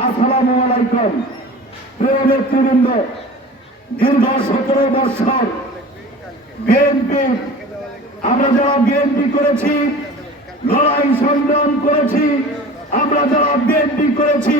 আসসালামু আলাইকুম। প্রিয় নেতৃবৃন্দ দীর্ঘ সতেরো বৎসর বিএনপি, আমরা যারা বিএনপি করেছি, লড়াই সংগ্রাম করেছি, আমরা যারা বিএনপি করেছি,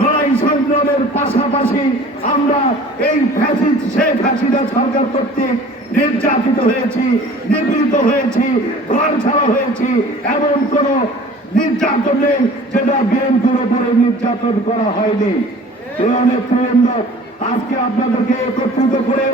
লড়াই সংগ্রামের পাশাপাশি আমরা এই ফ্যাসিস্ট শেখ হাসিনা সরকার কর্তৃক নির্যাতিত হয়েছি, নিপীড়িত হয়েছি ঘর ছাড়া হয়েছি, এমন কোন নির্যাতন নেই যেটা বিএনপির উপরে নির্যাতন করা হয়নি। প্রিয় নেতৃবৃন্দ আজকে আপনাদেরকে একত্রিত করে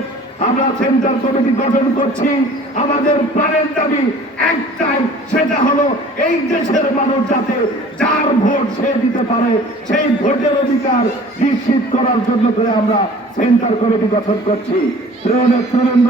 আমরা সেন্ট্রাল কমিটি গঠন করছি। আমাদের প্রাণের দাবি একটাই, সেটা হলো এই দেশের মানুষ যাতে যার ভোট সে দিতে পারে, সেই ভোটের অধিকার নিশ্চিত করার জন্য করে আমরা সেন্ট্রাল কমিটি গঠন করছি। নেতৃবৃন্দ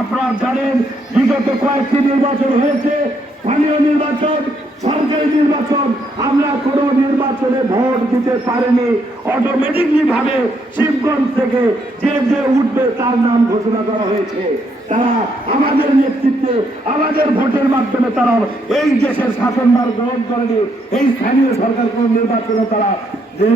আপনারা জানেন, বিগত কয়েকটি নির্বাচন হয়েছে। স্থানীয় নির্বাচন সরকারি নির্বাচন, আমরা কোন নির্বাচনে ভোট দিতে পারিনি। অটোমেটিকলি ভাবে শিবগঞ্জ থেকে যে যে উঠবে তার নাম ঘোষণা করা হয়েছে। তারা আমাদের নেতৃত্বে, আমাদের ভোটের মাধ্যমে তারা এই দেশের শাসনভার গ্রহণ করেনি। এই স্থানীয় সরকার কোন নির্বাচনে তারা যে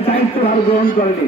দায়িত্বভার গ্রহণ করেনি।